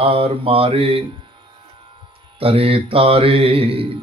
ਤਾਰ ਮਾਰੇ, ਤਰੇ ਤਾਰੇ।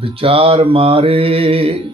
ਵਿਚਾਰ ਮਾਰੇ,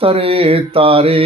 ਤਰੇ ਤਾਰੇ।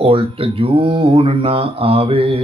ਉਲਟ ਜੂਨ ਨਾ ਆਵੇ,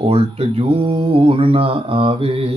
ਉਲਟ ਜੂਨ ਨਾ ਆਵੇ।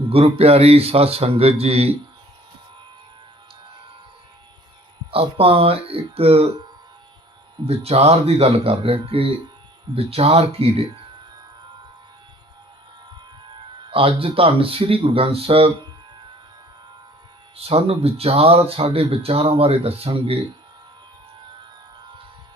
ਗੁਰੂ ਪਿਆਰੀ ਸਾਧ ਸੰਗਤ ਜੀ ਆਪਾਂ ਇੱਕ ਵਿਚਾਰ ਦੀ ਗੱਲ ਕਰ ਰਹੇ ਕਿ ਵਿਚਾਰ ਕੀ ਨੇ। ਅੱਜ ਧੰਨ ਸ੍ਰੀ ਗੁਰੂ ਗ੍ਰੰਥ ਸਾਹਿਬ ਸਾਨੂੰ ਵਿਚਾਰ, ਸਾਡੇ ਵਿਚਾਰਾਂ ਬਾਰੇ ਦੱਸਣਗੇ।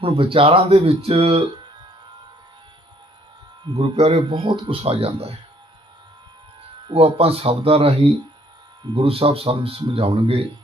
ਹੁਣ ਵਿਚਾਰਾਂ ਦੇ ਵਿੱਚ ਗੁਰੂ ਪਿਆਰੇ ਬਹੁਤ ਕੁਛ ਆ ਜਾਂਦਾ ਹੈ। ਉਹ ਆਪਾਂ ਸ਼ਬਦਾਂ ਰਾਹੀਂ ਗੁਰੂ ਸਾਹਿਬ ਸਾਨੂੰ ਸਮਝਾਉਣਗੇ।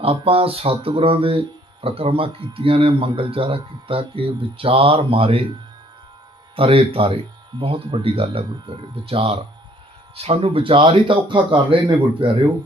ਆਪਾਂ ਸਤਿਗੁਰਾਂ ਦੇ ਪ੍ਰਕਰਮਾ ਕੀਤੀਆਂ ਨੇ ਮੰਗਲਚਾਰਾ ਕੀਤਾ ਕਿ ਵਿਚਾਰ ਮਾਰੇ, ਤਰੇ ਤਾਰੇ। ਬਹੁਤ ਵੱਡੀ ਗੱਲ ਹੈ ਗੁਰੂ ਪਿਆਰੇ ਵਿਚਾਰ। ਸਾਨੂੰ ਵਿਚਾਰ ਹੀ ਤਾਂ ਔਖਾ ਕਰ ਰਹੇ ਨੇ ਗੁਰੂ ਪਿਆਰਿਓ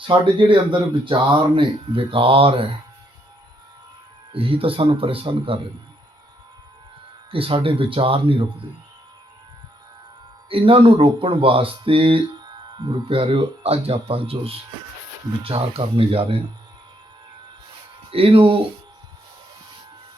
ਸਾਡੇ ਜਿਹੜੇ ਅੰਦਰ ਵਿਚਾਰ ਨੇ, ਵਿਕਾਰ ਹੈ, ਇਹੀ ਤਾਂ ਸਾਨੂੰ ਪਰੇਸ਼ਾਨ ਕਰ ਰਹੇ ਨੇ ਕਿ ਸਾਡੇ ਵਿਚਾਰ ਨਹੀਂ ਰੁਕਦੇ। ਇਹਨਾਂ ਨੂੰ ਰੋਕਣ ਵਾਸਤੇ ਗੁਰੂ ਪਿਆਰਿਓ ਅੱਜ ਆਪਾਂ ਜੋ ਵਿਚਾਰ ਕਰਨੇ ਜਾ ਰਹੇ ਹਾਂ। ਇਹਨੂੰ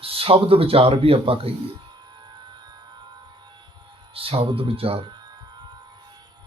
ਸ਼ਬਦ ਵਿਚਾਰ ਵੀ ਆਪਾਂ ਕਹੀਏ। ਸ਼ਬਦ ਵਿਚਾਰ।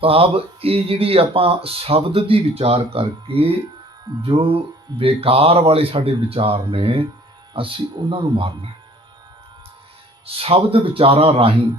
ਭਾਵ ਇਹ ਜਿਹੜੀ ਆਪਾਂ ਸ਼ਬਦ ਦੀ ਵਿਚਾਰ ਕਰਕੇ ਜੋ ਬੇਕਾਰ ਵਾਲੇ ਸਾਡੇ ਵਿਚਾਰ ਨੇ, ਅਸੀਂ ਉਹਨਾਂ ਨੂੰ ਮਾਰਨਾ ਸ਼ਬਦ ਵਿਚਾਰਾਂ ਰਾਹੀਂ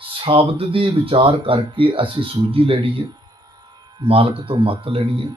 ਸ਼ਬਦ ਦੀ ਵਿਚਾਰ ਕਰਕੇ ਅਸੀਂ ਸੂਝੀ ਲੈਣੀ ਹੈ, ਮਾਲਕ ਤੋਂ ਮਤ ਲੈਣੀ ਹੈ।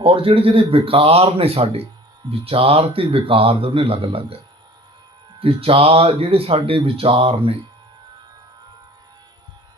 ਔਰ ਜਿਹੜੇ ਜਿਹੜੇ ਵਿਕਾਰ ਨੇ ਸਾਡੇ, ਵਿਚਾਰ ਤੇ ਵਿਕਾਰ ਦੋਨੇ ਅਲੱਗ-ਅਲੱਗ ਹੈ ਵਿਚਾਰ ਜਿਹੜੇ ਸਾਡੇ ਵਿਚਾਰ ਨੇ,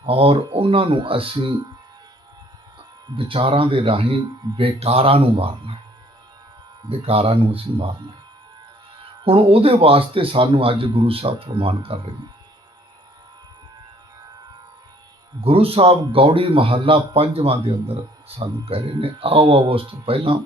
ਔਰ ਉਹਨਾਂ ਨੂੰ ਅਸੀਂ ਵਿਚਾਰਾਂ ਦੇ ਰਾਹੀਂ ਬੇਕਾਰਾਂ ਨੂੰ ਮਾਰਨਾ ਹੈ। ਬੇਕਾਰਾਂ ਨੂੰ ਅਸੀਂ ਮਾਰਨਾ ਹੁਣ ਉਹਦੇ ਵਾਸਤੇ ਸਾਨੂੰ ਅੱਜ ਗੁਰੂ ਸਾਹਿਬ ਫਰਮਾਨ ਕਰ ਰਹੇ ਨੇ ਗੁਰੂ ਸਾਹਿਬ ਗੌੜੀ ਮਹੱਲਾ ਪੰਜਵਾਂ ਦੇ ਅੰਦਰ ਸਾਨੂੰ ਕਹਿ ਰਹੇ ਨੇ, ਆਓ ਆਓ ਉਸ ਤੋਂ ਪਹਿਲਾਂ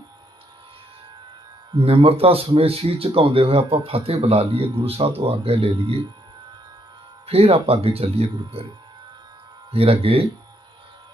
ਨਿਮਰਤਾ ਸਮੇਂ ਸੀ ਝੁਕਾਉਂਦੇ ਹੋਏ ਆਪਾਂ ਫਤਿਹ ਬੁਲਾ ਲਈਏ, ਗੁਰੂ ਸਾਹਿਬ ਤੋਂ ਆਗੇ ਲੈ ਲਈਏ, ਫਿਰ ਆਪਾਂ ਅੱਗੇ ਚੱਲੀਏ ਗੁਰੂ ਪਿਆਰੇ ਫਿਰ ਅੱਗੇ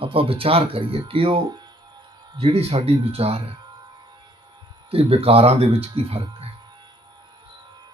ਆਪਾਂ ਵਿਚਾਰ ਕਰੀਏ ਕਿ ਉਹ ਜਿਹੜੀ ਸਾਡੀ ਵਿਚਾਰ ਹੈ ਤੇ ਵਿਕਾਰਾਂ ਦੇ ਵਿੱਚ ਕੀ ਫ਼ਰਕ ਹੈ।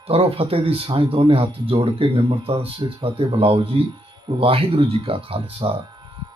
ਕਰੋ ਫਤਿਹ ਦੀ ਸਾਂਝ ਦੋਨੇ ਹੱਥ ਜੋੜ ਕੇ ਨਿਮਰਤਾ ਸੇ ਫਤਿਹ ਬੁਲਾਓ ਜੀ। ਵਾਹਿਗੁਰੂ ਜੀ ਕਾ ਖਾਲਸਾ,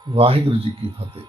ਵਾਹਿਗੁਰੂ ਜੀ ਕੀ ਫਤਿਹ।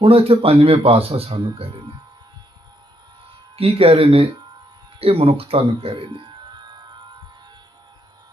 ਹੁਣ ਇੱਥੇ ਪੰਜਵੇਂ ਪਾਤਸ਼ਾਹ ਸਾਨੂੰ ਕਹਿ ਰਹੇ ਨੇ। ਕੀ ਕਹਿ ਰਹੇ ਨੇ? ਇਹ ਮਨੁੱਖਤਾ ਨੂੰ ਕਹਿ ਰਹੇ ਨੇ।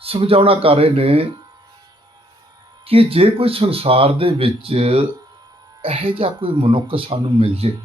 ਸਮਝਾਉਣਾ ਕਰ ਰਹੇ ਨੇ ਕਿ ਜੇ ਕੋਈ ਸੰਸਾਰ ਦੇ ਵਿੱਚ ਇਹੋ ਜਿਹਾ ਕੋਈ ਮਨੁੱਖ ਸਾਨੂੰ ਮਿਲ ਜੇ,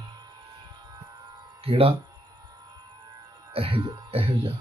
ਕਿਹੜਾ? ਇਹੋ ਜਿਹਾ ਇਹੋ ਜਿਹਾ,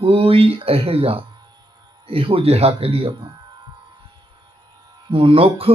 ਕੋਈ ਇਹੋ ਜਿਹਾ ਇਹੋ ਜਿਹਾ ਕਹਿ ਲਈ ਆਪਾਂ। ਮਨੁੱਖ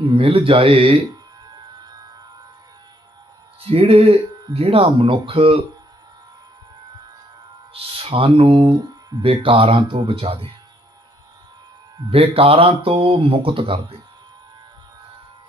ਮਿਲ ਜਾਏ, ਜਿਹੜੇ, ਜਿਹੜਾ ਮਨੁੱਖ ਸਾਨੂੰ ਬੇਕਾਰਾਂ ਤੋਂ ਬਚਾ ਦੇ, ਬੇਕਾਰਾਂ ਤੋਂ ਮੁਕਤ ਕਰ ਦੇ।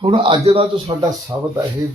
ਹੁਣ ਅੱਜ ਦਾ ਜੋ ਸਾਡਾ ਸ਼ਬਦ ਹੈ, ਇਹ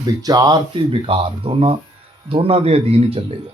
ਵਿਚਾਰ ਤੇ ਵਿਕਾਰ ਦੋਨਾਂ ਦੋਨਾਂ ਦੇ ਅਧੀਨ ਚੱਲੇਗਾ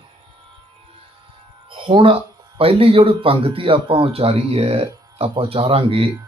ਹੁਣ ਪਹਿਲੀ ਜਿਹੜੀ ਪੰਗਤੀ ਆਪਾਂ ਉਚਾਰੀ ਹੈ, ਆਪਾਂ ਉਚਾਰਾਂਗੇ,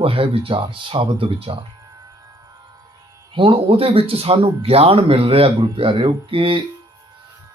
ਉਹ ਹੈ ਵਿਚਾਰ, ਸ਼ਬਦ ਵਿਚਾਰ। ਹੁਣ ਉਹਦੇ ਵਿੱਚ ਸਾਨੂੰ ਗਿਆਨ ਮਿਲ ਰਿਹਾ ਗੁਰੂ ਪਿਆਰਿਓ ਕਿ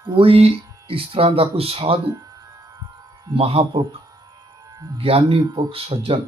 ਕੋਈ ਇਸ ਤਰ੍ਹਾਂ ਦਾ ਕੋਈ ਸਾਧੂ, ਮਹਾਪੁਰਖ, ਗਿਆਨੀ ਪੁਰਖ, ਸੱਜਣ,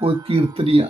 ਕੋਈ ਕੀਰਤਨੀਆ,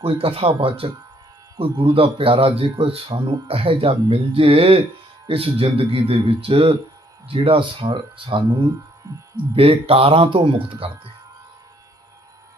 ਕੋਈ ਕਥਾਵਾਚਕ, ਕੋਈ ਗੁਰੂ ਦਾ ਪਿਆਰਾ ਜੇ ਕੋਈ ਸਾਨੂੰ ਇਹੋ ਜਿਹਾ ਮਿਲ ਜੇ ਇਸ ਜ਼ਿੰਦਗੀ ਦੇ ਵਿੱਚ ਜਿਹੜਾ ਸਾ- ਸਾਨੂੰ ਬੇਕਾਰਾਂ ਤੋਂ ਮੁਕਤ ਕਰਦੇ।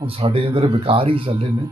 ਹੁਣ ਸਾਡੇ ਅੰਦਰ ਵਿਕਾਰ ਹੀ ਚੱਲੇ ਨੇ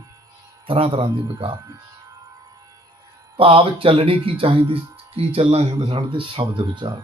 ਤਰ੍ਹਾਂ ਤਰ੍ਹਾਂ ਦੇ ਵਿਕਾਰ ਨੇ। ਭਾਵ ਚੱਲਣੀ ਕੀ ਚਾਹੀਦੀ, ਕੀ ਚੱਲਣਾ ਚਾਹੁੰਦੇ ਸਾਡੇ ਤੇ, ਸ਼ਬਦ ਵਿਚਾਰ।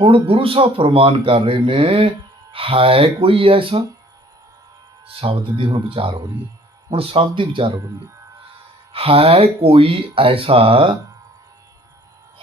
ਹੁਣ ਗੁਰੂ ਸਾਹਿਬ ਫਰਮਾਨ ਕਰ ਰਹੇ ਨੇ, ਹੈ ਕੋਈ ਐਸਾ? ਸ਼ਬਦ ਦੀ ਹੁਣ ਵਿਚਾਰ ਹੋ ਰਹੀ ਹੈ। ਹੁਣ ਸ਼ਬਦ ਦੀ ਵਿਚਾਰ ਹੋ ਰਹੀ ਹੈ। ਹੈ ਕੋਈ ਐਸਾ?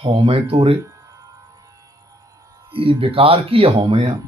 ਹਉਮੈ ਤੋਰੇ। ਇਹ ਵਿਕਾਰ ਕੀ ਹੈ ਹਉਮੈ ਆ?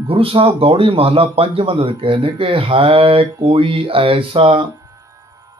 ਗੁਰੂ ਸਾਹਿਬ ਗੌੜੀ ਮਹੱਲਾ ਪੰਜਵਾਂ ਦੇ ਕਹਿੰਦੇ ਕਿ ਹੈ ਕੋਈ ਐਸਾ,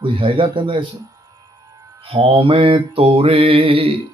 ਕੋਈ ਹੈਗਾ ਕਹਿੰਦਾ ਐਸਾ? ਹਉਮੈ ਤੋਰੇ।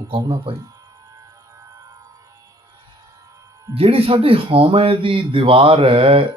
ਉਹ ਕੌਣ ਆ ਭਾਈ? ਜਿਹੜੀ ਸਾਡੀ ਹਉਮੈ ਦੀ ਦੀਵਾਰ ਹੈ,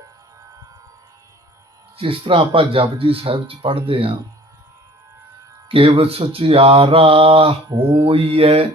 ਜਿਸ ਤਰ੍ਹਾਂ ਆਪਾਂ ਜਪਜੀ ਸਾਹਿਬ ਚ ਪੜ੍ਹਦੇ ਹਾਂ ਕੇਵ ਸਚਿਆਰਾ ਹੋਈਐ?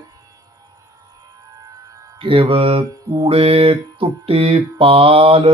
ਕੇਵ ਕੂੜੇ ਟੁੱਟੇ ਪਾਲ?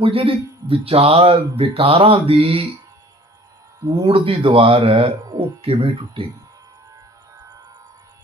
ਉਹ ਜਿਹੜੀ ਵਿਚਾਰ, ਵਿਕਾਰਾਂ ਦੀ, ਕੂੜ ਦੀ ਦੀਵਾਰ ਹੈ, ਉਹ ਕਿਵੇਂ ਟੁੱਟੇਗੀ?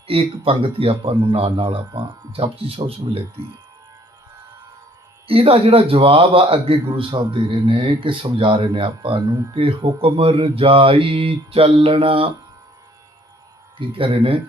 ਇੱਕ ਪੰਗਤੀ ਆਪਾਂ ਨੂੰ ਨਾਲ ਨਾਲ ਆਪਾਂ ਜਪਜੀ ਸਾਹਿਬ ਚ ਵੀ ਲੈਤੀ ਹੈ। ਇਹਦਾ ਜਿਹੜਾ ਜਵਾਬ ਆ, ਅੱਗੇ ਗੁਰੂ ਸਾਹਿਬ ਦੇ ਰਹੇ ਨੇ ਕਿ ਸਮਝਾ ਰਹੇ ਨੇ ਆਪਾਂ ਨੂੰ ਕਿ ਹੁਕਮ ਰਜਾਈ ਚੱਲਣਾ। ਕੀ ਕਹਿ ਰਹੇ ਨੇ?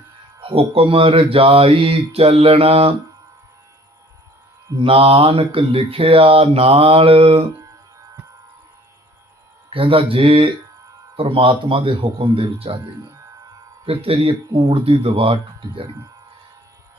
ਹੁਕਮ ਰਜਾਈ ਚੱਲਣਾ। ਨਾਨਕ ਲਿਖਿਆ ਨਾਲ। ਕਹਿੰਦਾ ਜੇ ਪਰਮਾਤਮਾ ਦੇ ਹੁਕਮ ਦੇ ਵਿੱਚ ਆ ਜਾਈਏ ਫਿਰ ਤੇਰੀ ਇਹ ਕੂੜ ਦੀ ਦੀਵਾਰ ਟੁੱਟ ਜਾਣੀ।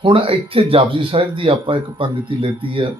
ਹੁਣ ਇੱਥੇ ਜਪਜੀ ਸਾਹਿਬ ਦੀ ਆਪਾਂ ਇੱਕ ਪੰਗਤੀ ਲੈਤੀ ਆ।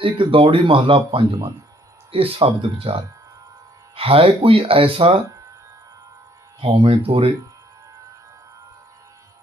ਇੱਕ ਗੌੜੀ ਮਹਲਾ ਪੰਜਵਾਂ ਦੀ। ਇਹ ਸ਼ਬਦ ਵਿਚਾਰ ਹੈ। ਕੋਈ ਐਸਾ ਹਉਮੈ ਤੋਰੇ?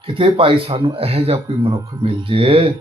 ਕਿਤੇ ਭਾਈ ਸਾਨੂੰ ਇਹੋ ਜਿਹਾ ਕੋਈ ਮਨੁੱਖ ਮਿਲ ਜੇ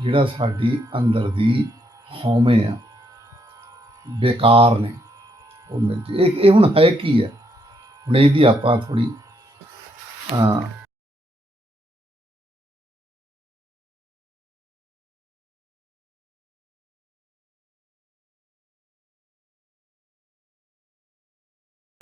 ਜਿਹੜਾ ਸਾਡੀ ਅੰਦਰ ਦੀ ਹਉਮੈ ਆ, ਬੇਕਾਰ ਨੇ, ਉਹ ਮਿਲ ਜੇ। ਇਹ ਇਹ ਹੁਣ ਹੈ ਕੀ ਹੈ? ਹੁਣ ਇਹਦੀ ਆਪਾਂ ਥੋੜੀ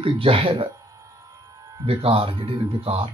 ਇੱਕ ਜ਼ਹਿਰ ਹੈ। ਬੇਕਾਰ ਜਿਹੜੇ ਨੇ ਬੇਕਾਰ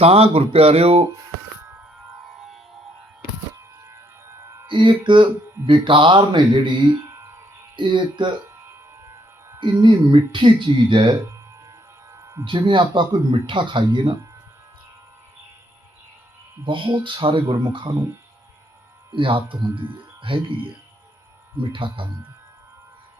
ਤਾਂ ਗੁਰਪਿਆਰਿਓ, ਇੱਕ ਬੇਕਾਰ ਨੇ ਜਿਹੜੀ ਇਹ ਇੱਕ ਇੰਨੀ ਮਿੱਠੀ ਚੀਜ਼ ਹੈ, ਜਿਵੇਂ ਆਪਾਂ ਕੋਈ ਮਿੱਠਾ ਖਾਈਏ ਨਾ, ਬਹੁਤ ਸਾਰੇ ਗੁਰਮੁਖਾਂ ਨੂੰ ਇਹ ਆਦਤ ਹੁੰਦੀ ਹੈ, ਹੈਗੀ ਹੈ, ਮਿੱਠਾ ਕੰਮ।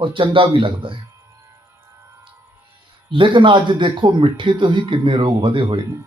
ਔਰ ਚੰਗਾ ਵੀ ਲੱਗਦਾ ਹੈ। ਲੇਕਿਨ ਅੱਜ ਦੇਖੋ, ਮਿੱਠੇ ਤੋਂ ਹੀ ਕਿੰਨੇ ਰੋਗ ਵਧੇ ਹੋਏ ਨੇ।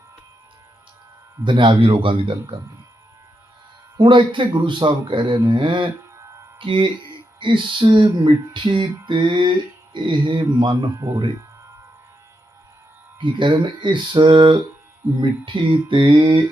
ਦੁਨਿਆਵੀ ਰੋਗਾਂ ਦੀ ਗੱਲ ਕਰਦੇ ਹੁਣ ਇੱਥੇ ਗੁਰੂ ਸਾਹਿਬ ਕਹਿ ਰਹੇ ਨੇ ਕਿ ਇਸ ਮਿੱਠੀ ਤੇ ਇਹ ਮਨ ਹੋਰੇ। ਕੀ ਕਹਿ ਰਹੇ ਨੇ? ਇਸ ਮਿੱਠੀ ਤੇ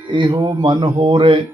ਇਹੋ ਮਨ ਹੋਰੇ।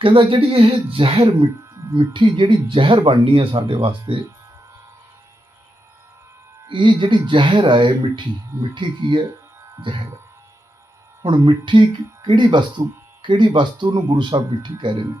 ਕਹਿੰਦਾ ਜਿਹੜੀ ਇਹ ਜ਼ਹਿਰ ਮਿ- ਮਿੱਠੀ ਜਿਹੜੀ ਜ਼ਹਿਰ ਬਣਨੀ ਹੈ ਸਾਡੇ ਵਾਸਤੇ, ਇਹ ਜਿਹੜੀ ਜ਼ਹਿਰ ਹੈ ਮਿੱਠੀ ਮਿੱਠੀ ਕੀ ਹੈ? ਜ਼ਹਿਰ। ਹੁਣ ਮਿੱਠੀ ਕਿਹੜੀ ਵਸਤੂ ਕਿਹੜੀ ਵਸਤੂ ਨੂੰ ਗੁਰੂ ਸਾਹਿਬ ਮਿੱਠੀ ਕਹਿ ਰਹੇ ਨੇ?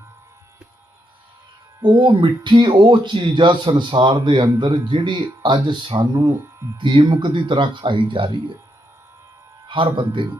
ਉਹ ਮਿੱਠੀ ਉਹ ਚੀਜ਼ ਆ ਸੰਸਾਰ ਦੇ ਅੰਦਰ ਜਿਹੜੀ ਅੱਜ ਸਾਨੂੰ ਦੀਮਕ ਦੀ ਤਰ੍ਹਾਂ ਖਾਈ ਜਾ ਰਹੀ ਹੈ, ਹਰ ਬੰਦੇ ਨੂੰ।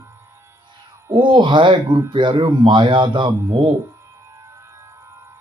ਉਹ ਹੈ ਗੁਰੂ ਪਿਆਰਿਓ, ਮਾਇਆ ਦਾ ਮੋਹ।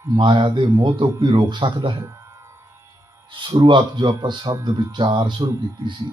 ਮਾਇਆ ਦੇ ਮੋਹ ਤੋਂ ਕੋਈ ਰੋਕ ਸਕਦਾ ਹੈ? ਸ਼ੁਰੂਆਤ ਜੋ ਆਪਾਂ ਸ਼ਬਦ ਵਿਚਾਰ ਸ਼ੁਰੂ ਕੀਤੀ ਸੀ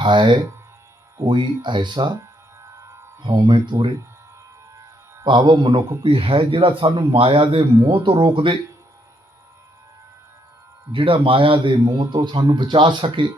ਹੈ ਕੋਈ ਐਸਾ? ਹਉਮੈ ਤੋਰੇ। ਭਾਵੋ ਮਨੁੱਖ ਕੋਈ ਹੈ ਜਿਹੜਾ ਸਾਨੂੰ ਮਾਇਆ ਦੇ ਮੋਹ ਤੋਂ ਰੋਕ ਦੇ? ਜਿਹੜਾ ਮਾਇਆ ਦੇ ਮੋਹ ਤੋਂ ਸਾਨੂੰ ਬਚਾ ਸਕੇ?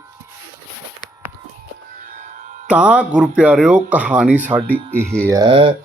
ਤਾਂ ਗੁਰੂ ਪਿਆਰਿਓ ਕਹਾਣੀ ਸਾਡੀ ਇਹ ਹੈ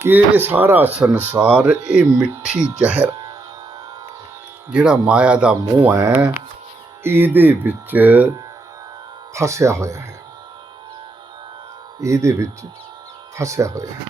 ਕਿ ਇਹ ਸਾਰਾ ਸੰਸਾਰ, ਇਹ ਮਿੱਠੀ ਜ਼ਹਿਰ ਜਿਹੜਾ ਮਾਇਆ ਦਾ ਮੋਹ ਹੈ, ਇਹਦੇ ਵਿੱਚ ਫਸਿਆ ਹੋਇਆ ਹੈ। ਇਹਦੇ ਵਿੱਚ ਫਸਿਆ ਹੋਇਆ ਹੈ।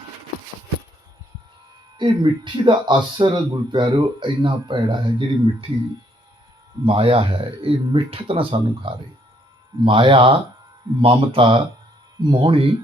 ਇਹ ਮਿੱਠੀ ਦਾ ਅਸਰ ਗੁਰੂ ਇੰਨਾ ਭੈੜਾ ਹੈ, ਜਿਹੜੀ ਮਿੱਠੀ ਮਾਇਆ ਹੈ, ਇਹ ਮਿੱਠਤ ਨਾਲ ਸਾਨੂੰ ਖਾ ਰਹੀ। ਮਾਇਆ, ਮਮਤਾ, ਮੋਹਣੀ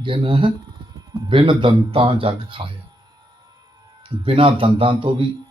ਜਿਨ ਬਿਨ ਦੰਤਾਂ ਜਗ ਖਾਇਆ। ਬਿਨਾ ਦੰਦਾਂ ਤੋਂ ਵੀ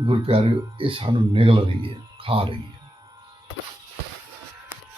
ਗੁਰੂ ਪਿਆਰਿਓ, ਇਹ ਸਾਨੂੰ ਨਿਗਲ ਰਹੀ ਹੈ, ਖਾ ਰਹੀ ਹੈ।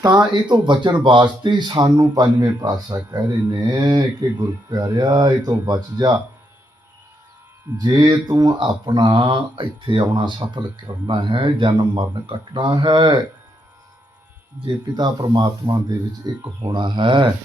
ਤਾਂ ਇਹ ਤੋਂ ਬਚਣ ਵਾਸਤੇ ਸਾਨੂੰ ਪੰਜਵੇਂ ਪਾਤਸ਼ਾਹ ਕਹਿ ਰਹੇ ਨੇ ਕਿ ਗੁਰੂ ਪਿਆਰਿਆ, ਇਹ ਤੋਂ ਬਚ ਜਾ। ਜੇ ਤੂੰ ਆਪਣਾ ਇੱਥੇ ਆਉਣਾ ਸਫਲ ਕਰਨਾ ਹੈ, ਜਨਮ ਮਰਨ ਕੱਟਣਾ ਹੈ, ਜੇ ਪਿਤਾ ਪਰਮਾਤਮਾ ਦੇ ਵਿੱਚ ਇੱਕ ਹੋਣਾ ਹੈ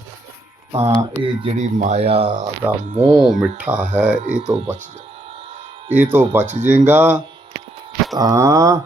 ਤਾਂ ਇਹ ਜਿਹੜੀ ਮਾਇਆ ਦਾ ਮੋਹ ਮਿੱਠਾ ਹੈ, ਇਹ ਤੋਂ ਬਚ ਜਾ। ਇਹ ਤੋਂ ਬਚ ਜਾਏਗਾ ਤਾਂ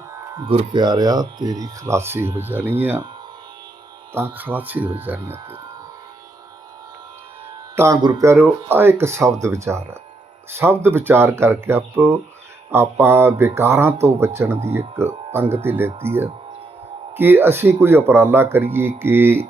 ਗੁਰ ਪਿਆਰਿਆ, ਤੇਰੀ ਖਲਾਸੀ ਹੋ ਜਾਣੀ ਆ। ਤਾਂ ਖਲਾਸੀ ਹੋ ਜਾਣੀ ਆ ਤੇਰੀ। ਤਾਂ ਗੁਰ ਪਿਆਰਿਓ, ਆ ਇੱਕ ਸ਼ਬਦ ਵਿਚਾਰ ਹੈ ਸ਼ਬਦ ਵਿਚਾਰ ਕਰਕੇ ਆਪੋ, ਆਪਾਂ ਬੇਕਾਰਾਂ ਤੋਂ ਬਚਣ ਦੀ ਇੱਕ ਪੰਗਤੀ ਲੈਤੀ ਹੈ ਕਿ ਅਸੀਂ ਕੋਈ ਉਪਰਾਲਾ ਕਰੀਏ ਕਿ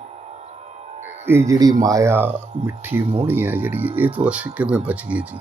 ਇਹ ਜਿਹੜੀ ਮਾਇਆ ਮਿੱਠੀ ਮੋਹਣੀ ਹੈ ਜਿਹੜੀ, ਇਹ ਤੋਂ ਅਸੀਂ ਕਿਵੇਂ ਬਚੀਏ ਜੀ?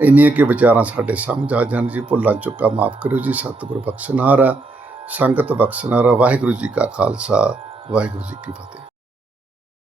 ਇੰਨੀਆਂ ਕਿ ਵਿਚਾਰਾਂ ਸਾਡੇ ਸਮਝ ਆ ਜਾਣ ਜੀ, ਭੁੱਲਾਂ ਚੁੱਕਾ ਮਾਫ ਕਰਿਓ ਜੀ, ਸਤਿਗੁਰ ਬਖਸ਼ਨਾਰਾ ਸੰਗਤ ਬਖਸ਼ਨਾਰਾ ਵਾਹਿਗੁਰੂ ਜੀ ਕਾ ਖਾਲਸਾ, ਵਾਹਿਗੁਰੂ ਜੀ ਕੀ ਫਤਿਹ।